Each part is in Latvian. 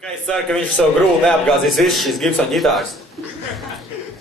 Okay, es ceru, ka viņš savu grūlu neapgāzīs visas šīs Gibson ģitāras.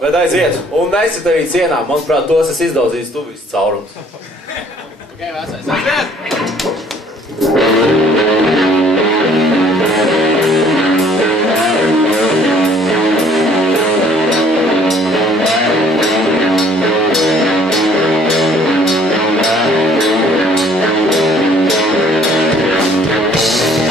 Bet aiziet. Un aiziet arī cienām. Manuprāt, tos es izdaudzījis tu visu caurums. Okay, vecais, aiziet!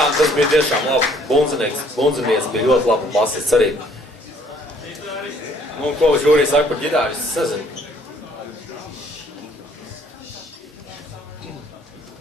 Jā, tas bija tiešām labi. Bunzinieks, bunzinieks bija ļoti labi basists arī. Nu, ko žūrija saka par ģitāristu, es nezinu.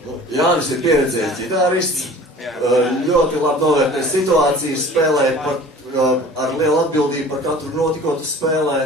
Nu, Jānis ir pieredzējis ģitārists. Ļoti labi novērtē situācijas, spēlē uh, ar lielu atbildību par katru notikotu spēlē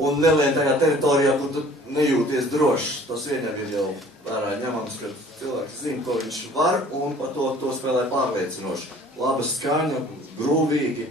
un nelien tajā teritorijā, kur tu nejūties drošs. Tas vienam ir jau vērā ņemams, ka cilvēks zina, ko viņš var un par to, to spēlē pārliecinoši. Laba skaņa, grūvīgi.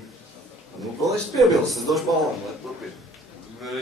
Nu, ko es piebilstu, es došu balonu, lai turpina.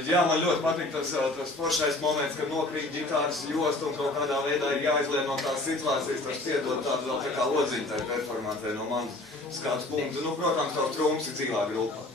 Jā, man ļoti patīk tas, ā, tas foršais moments, kad nokrīt ģitāras jost un kaut kādā veidā ir jāizlien no tās situācijas, tas piedod tādu vēl tā kā lodziņu tai performancē no manas skatu punktu. Nu, protams, tev trūms ir dzīvā grupa.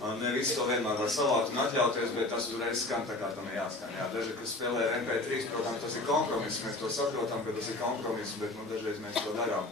Ne visi to vienmēr var savākt un atļauties, bet tas uzreiz skan tā kā tam ir jāskan. Jā, daži, kas spēlē ar MP3, protams, tas ir kompromiss, mēs to saprotam, ka tas ir kompromiss, bet nu, dažreiz mēs to darām.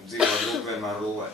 Un dzīvā grupa vienmēr rulē.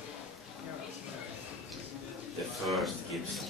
The first Gibson.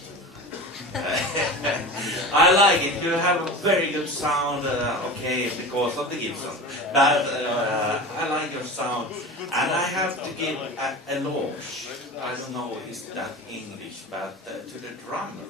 I like it. You have a very good sound, uh, okay, because of the Gibson. But uh, I like your sound, and I have to give a eloge. I don't know is that English, but uh, to the drummer.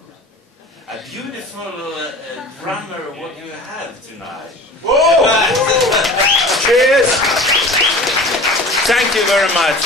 A beautiful uh, drummer, what you have tonight. Whoa! Cheers! Thank you very much.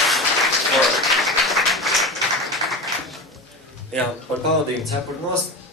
yeah, For, Jā, par pavadījumu cepuru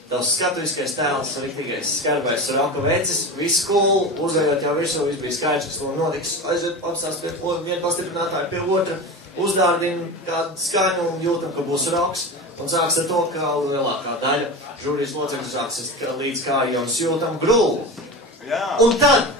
Tavs skatuviskais tēls, rītīgais skarbais raka vecis, viss cool, uzējot jau virsū, viss bija skaidrs, kas to notiks. Aiziet apstāst pie viena pastiprinātāja pie otra, uzdārdina kādu skaņu un jūtam, ka būs raks. Un sāks ar to, ka lielākā daļa žūrijas locekļu sāks līdz kājām jūtam grūvu. Jā! Un tad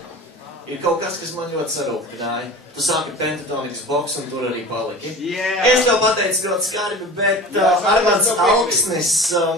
ir kaut kas, kas man ļoti sarūktināja. Tu sāki pentatonikas boks un tur arī paliki. Jā! Es tev pateicu ļoti skarbi, bet Jā, uh, Armāns Augsnis uh,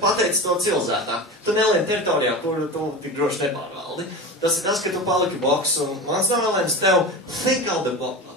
pateica to cilzētāk. Tu nelien teritorijā, kuru tu tik droši nepārvaldi. Tas ir tas, ka tu paliki boks, un mans novēlējums tev think out, the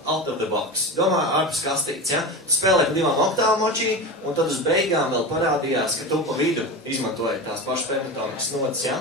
out of the box. Domā ārpus kastītes, ja? Spēlē pa divām oktāvām močī, un tad uz beigām vēl parādījās, ka tu pa vidu izmantoji tās pašas pentatonikas notas, ja?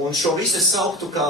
Un šo visu es sauktu kā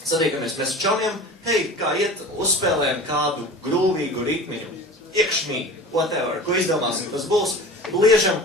Satiekamies mēs ar čomiem, hei, kā iet, uzspēlējam kādu grūvīgu ritmiņu, iekšmīgi, whatever, ko izdomāsim, tas būs, liežam,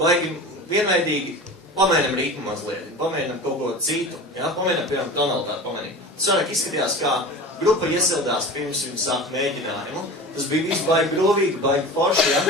baigi vienveidīgi, pamēģinam ritmu mazliet, pamēģinam kaut ko citu, jā, pamēģinam, piemēram, tonalitāti pamēģināt. Svarīgi izskatījās, kā grupa iesildās pirms viņi sāk mēģinājumu, tas bija viss baigi grūvīgi, baigi forši, jā,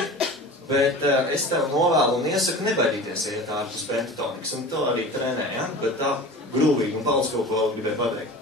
bet uh, es tev novēlu un iesaku nebaidīties iet ārpus pentatonikas, un to arī trenē, jā, bet tā grūvīgi, un Pauls kaut ko vēl gribēja pateikt.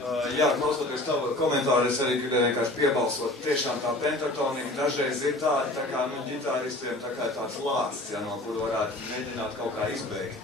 Uh, Jā, klausoties tavu komentāru, es arī gribēju vienkārši piebalsot. Tiešām tā pentatonika dažreiz ir tā, tā kā nu, ģitāristiem tā kā tāds lāsts, ja, no kura varētu mēģināt kaut kā izbeigt.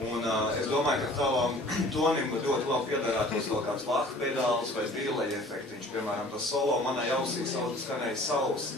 Un uh, es domāju, ka tavam tonim ļoti labi piederētos vēl kāds laha pedāls vai delay efektiņš. Piemēram, tas solo manai ausī savu skanēja savs,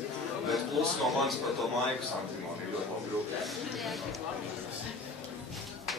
bet plus no manis par to maiku santimoni ļoti labi rūpē.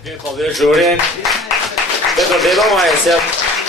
Okay, paldies, žūriem! Bet var iedomājies, ja,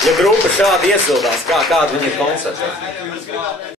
ja grupa šādi iesildās, kā, kāda viņa ir koncerta.